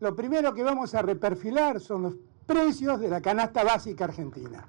lo primero que vamos a reperfilar son los precios de la canasta básica argentina,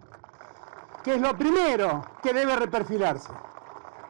que es lo primero que debe reperfilarse,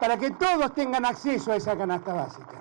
para que todos tengan acceso a esa canasta básica.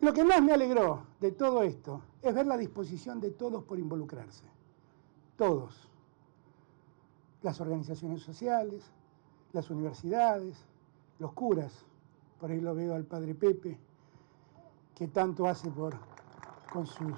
Lo que más me alegró de todo esto es ver la disposición de todos por involucrarse. Todos. Las organizaciones sociales, las universidades, los curas. Por ahí lo veo al padre Pepe, que tanto hace por, con sus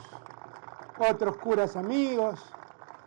otros curas amigos,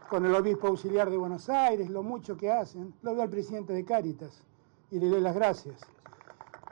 con el obispo auxiliar de Buenos Aires, lo mucho que hacen. Lo veo al presidente de Cáritas y le doy las gracias,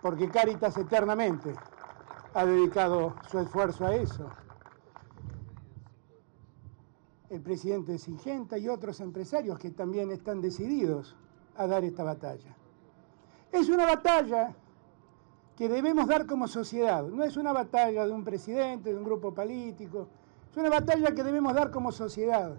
porque Cáritas eternamente ha dedicado su esfuerzo a eso. El presidente de Singenta y otros empresarios que también están decididos a dar esta batalla. Es una batalla que debemos dar como sociedad, no es una batalla de un presidente, de un grupo político, es una batalla que debemos dar como sociedad.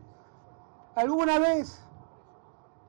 Alguna vez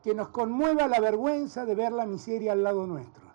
que nos conmueva la vergüenza de ver la miseria al lado nuestro.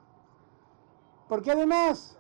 Porque además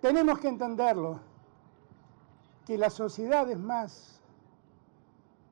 tenemos que entenderlo, que las sociedades más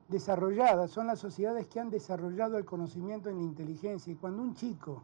desarrolladas son las sociedades que han desarrollado el conocimiento en la inteligencia. Y cuando un chico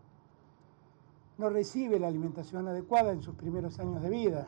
no recibe la alimentación adecuada en sus primeros años de vida,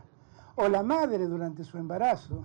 o la madre durante su embarazo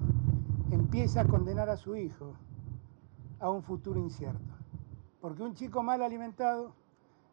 empieza a condenar a su hijo a un futuro incierto. Porque un chico mal alimentado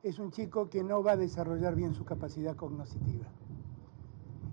es un chico que no va a desarrollar bien su capacidad cognitiva.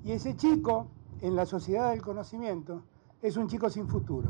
Y ese chico, en la sociedad del conocimiento, es un chico sin futuro.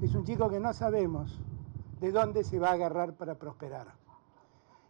Es un chico que no sabemos de dónde se va a agarrar para prosperar.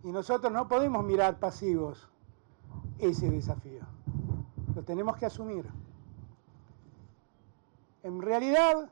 Y nosotros no podemos mirar pasivos ese desafío. Lo tenemos que asumir. En realidad,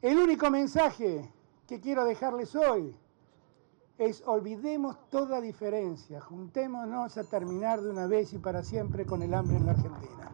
el único mensaje que quiero dejarles hoy es olvidemos toda diferencia, juntémonos a terminar de una vez y para siempre con el hambre en la Argentina.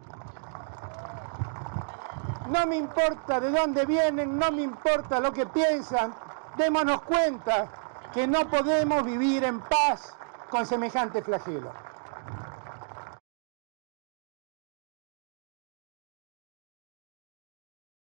No me importa de dónde vienen, no me importa lo que piensan, démonos cuenta que no podemos vivir en paz con semejante flagelo.